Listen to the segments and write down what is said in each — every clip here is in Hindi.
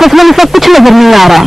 फ़सलों में सब कुछ नज़र नहीं आ रहा।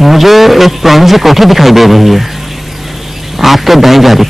मुझे एक पुरानी सी कोठी दिखाई दे रही है। आपके दाएँ जारी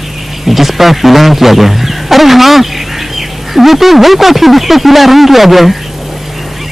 जिस पर पीला रंग किया गया है। अरे हाँ ये तो वो कोठी जिस पर पीला रंग किया गया है।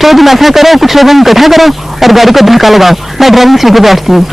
तो तुम ऐसा करो कुछ लोगों को इकट्ठा करो और गाड़ी को धक्का लगाओ। मैं ड्राइविंग सीट पर बैठती हूँ।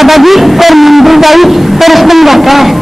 गुड़िया बाजी और मंदू बाई और उसमें रहता है।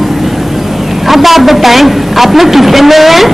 अब आप बताएँ आप लोग कितने में हैं?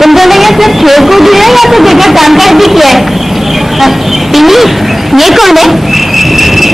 तुम दोनों ये सिर्फ़ खेल को दिया या तो जगह काम काज भी किया है? पिनी ये कौन है?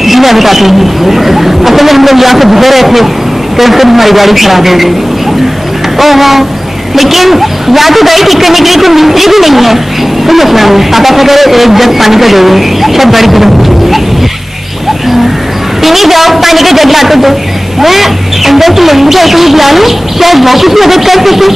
जी, मैं बताती हूँ। असल में हम लोग यहाँ से गुजर रहे थे तो फिर हमारी गाड़ी खराब हो गई। ओहो लेकिन यहाँ तो गाड़ी ठीक करने के लिए कोई मिस्त्री भी नहीं है। तुम अपना, पापा करो, एक जग पानी का दे सब गाड़ी करो पीनी जाओ पानी का जग ला तो दो मैं अंदर से लंबू का कोई बुला लूँ शायद वो कुछ मदद कर सके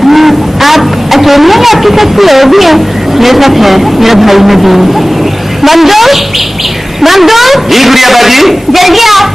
हम्म, आप अकेले हैं आपके साथ कोई और भी है? मेरे साथ है मेरा भाई नदीम। मंजूर? मंजूर? जी गुड़िया बाजी। जल्दी आओ।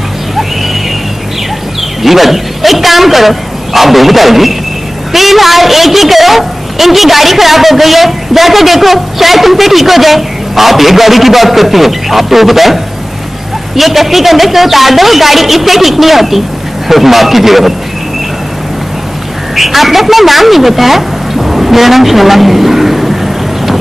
जी बाजी। एक काम करो। आप दो बता बताएँगे फ़िलहाल एक ही करो इनकी गाड़ी खराब हो गई है। जाकर देखो शायद तुमसे ठीक हो जाए। आप एक गाड़ी की बात करती हैं आप तो बताएँ। ये कस्सी कंधे से उतार दो गाड़ी इससे ठीक नहीं होती। माफ़ कीजिएगा आपने अपना नाम नहीं बताया? मेरा नाम शोला है।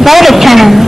बहुत अच्छा नाम है।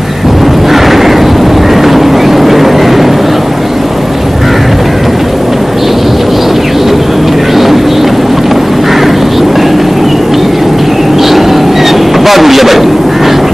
बाजी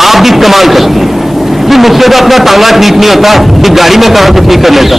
आप भी कमाल करती हैं कि मुझसे तो अपना टांगा ठीक नहीं होता कि गाड़ी में कहाँ से ठीक कर लेता।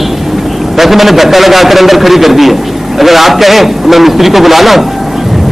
वैसे मैंने धक्का लगाकर अंदर खड़ी कर दी है। अगर आप कहें तो मैं मिस्त्री को बुला लाऊ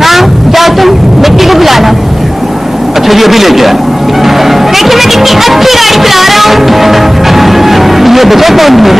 हाँ जाओ तुम मिट्टी को बुला लाओ अच्छा जी अभी लेके आया देखिए मैं कितनी अच्छी गाड़ी चला रहा हूँ। ये बचा कौन है?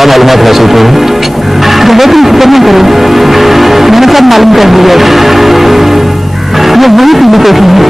क्या मालूम हासिल की हैं? तुम फ़िक्र नहीं करो। मैंने सब मालूम कर दिया ये वही पीली कोठी है।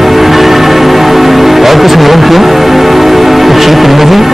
और कुछ मालूम किया?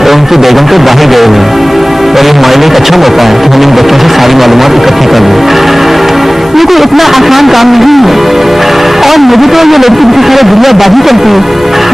और उनकी बेगम तो बाहर गए हुए हैं। और ये हमारे लिए एक अच्छा मौका है कि हम इन बच्चों से सारी मालूम इकट्ठी कर लें। ये कोई इतना आसान काम नहीं है। और मुझे तो ये लड़की जिससे सारा दुनिया बाजी चलती है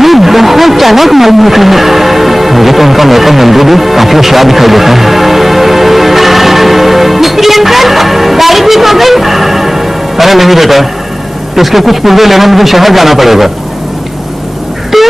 ये बहुत चालाक मालूम होती है। मुझे तो उनका मौका मंदिर भी काफ़ी होशियार दिखाई देता है। मिस्त्री अंकल गाड़ी ठीक हो गई? अरे नहीं बेटा इसके कुछ पुर्जे लेने मुझे शहर जाना पड़ेगा। तो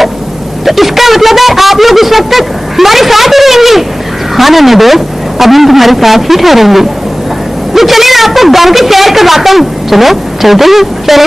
तो इसका मतलब है आप लोग इस वक्त तक हमारे साथ ही रहेंगे? हाँ ना दोस्त अब हम तुम्हारे साथ ही ठहरेंगे। तो चले ना आपको गाँव की सैर करवाता हूँ चलो चलते हैं। चलो।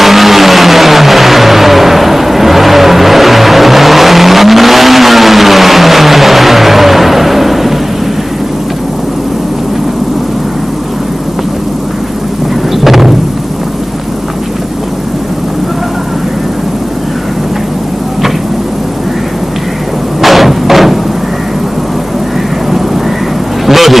लो जी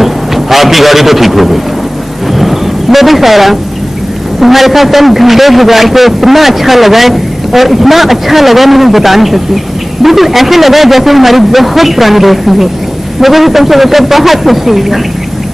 आपकी गाड़ी तो ठीक हो गई। वो भी सारा तुम्हारे साथ चंद घंटे गुजार के इतना अच्छा लगा है और इतना अच्छा लगा मैं बता नहीं सकती। बिल्कुल ऐसे लगा है जैसे हमारी बहुत पुरानी दोस्ती है। मुझे भी तुमसे मिलकर बहुत खुशी हुई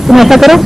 तुम ऐसा करो।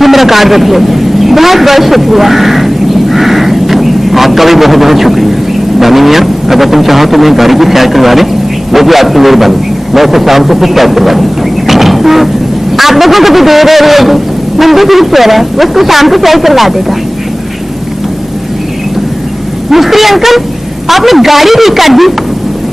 ये मेरा कार्ड रख लो। बहुत बहुत शुक्रिया। आपका भी बहुत बहुत शुक्रिया। दानी मियाँ अगर तुम चाहो तो मैं गाड़ी की सैर करवा दें वो भी आपकी मेहरबानी। मैं उसे शाम को खुद सैर करवा दूँ आप लोगों को भी देर हो रही होगी? मंदिर भी कह रहा है उसको शाम को सैर करवा देगा। मिस्त्री अंकल आपने गाड़ी ठीक कर दी।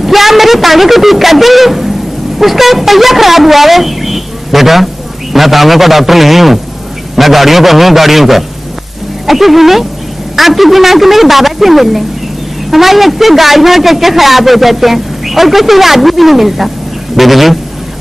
क्या आप मेरे तांगे को ठीक कर देंगे? उसका एक पहिया खराब हुआ है। बेटा मैं तांगों का डॉक्टर नहीं हूँ। मैं गाड़ियों का हूँ गाड़ियों का अच्छा सुने आपकी दिमाग के मेरे बाबा से मिलने। हमारी अक्सर गाड़ियाँ और ट्रैक्टर खराब हो जाते हैं। और कोई सही आदमी भी नहीं मिलता। दीदी जी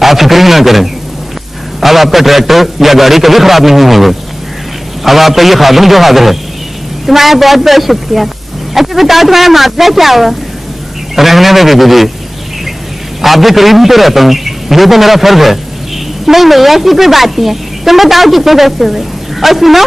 आप फ़िक्र ही ना करें। अब आपका ट्रैक्टर या गाड़ी कभी खराब नहीं होंगे। अब आपका ये खादम जो हाजिर है। तुम्हारा बहुत बहुत शुक्रिया। अच्छा बताओ तुम्हारा मुआवजा क्या हुआ? रहने दे दीदी जी। आपके करीब ही तो रहता हूँ। ये तो मेरा फ़र्ज़ है। नहीं नहीं ऐसी कोई बात नहीं है। तुम बताओ कितने पैसे हुए। और सुनो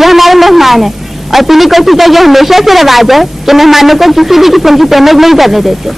ये हमारे मेहमान है। और पीली कोठी का ये हमेशा से रिवाज है कि मेहमानों को किसी भी किस्म की पेमेंट नहीं करने देते।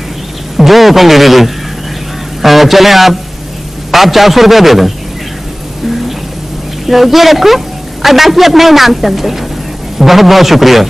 जो हुक्म दीदी जी चलें आप आप चार सौ रुपया दे दें। ये रखो और बाकी अपना इनाम समझो। बहुत बहुत शुक्रिया।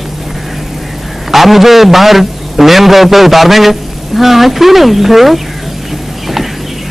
आप मुझे बाहर मेन रोड पर उतार देंगे? हाँ क्यों नहीं? भैया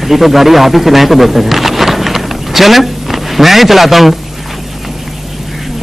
अभी तो गाड़ी आप ही चलाएँ तो बेहतर है। चले मैं ही चलाता हूँ।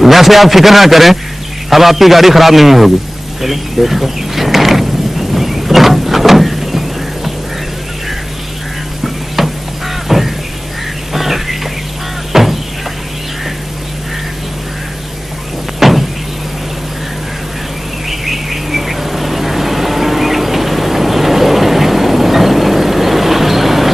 वैसे आप फ़िक्र ना करें अब आपकी गाड़ी खराब नहीं होगी।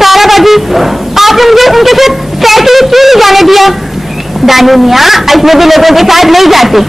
सारा बाजी आपने मुझे उनके साथ सैर के लिए क्यों नहीं जाने दिया? दानी मियाँ अजनबी लोगों के साथ नहीं जाते।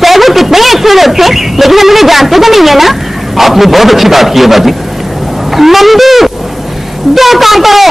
चाहे वो कितने ही अच्छे लोग थे लेकिन हम उन्हें जानते तो नहीं है ना? आपने बहुत अच्छी बात की है बाजी। नंदू दो काम करो।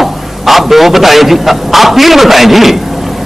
आप दो बताए जी। आप तीन बताए जी।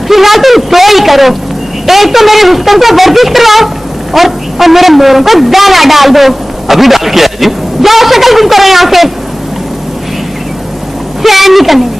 फ़िलहाल तुम दो ही करो। एक तो मेरे रुस्तम को वर्जिश करवाओ और, और मेरे मोरों को दाना डाल दो। अभी डाल किया जी। जाओ शक्ल गुम करो यहाँ से। चैन नहीं करने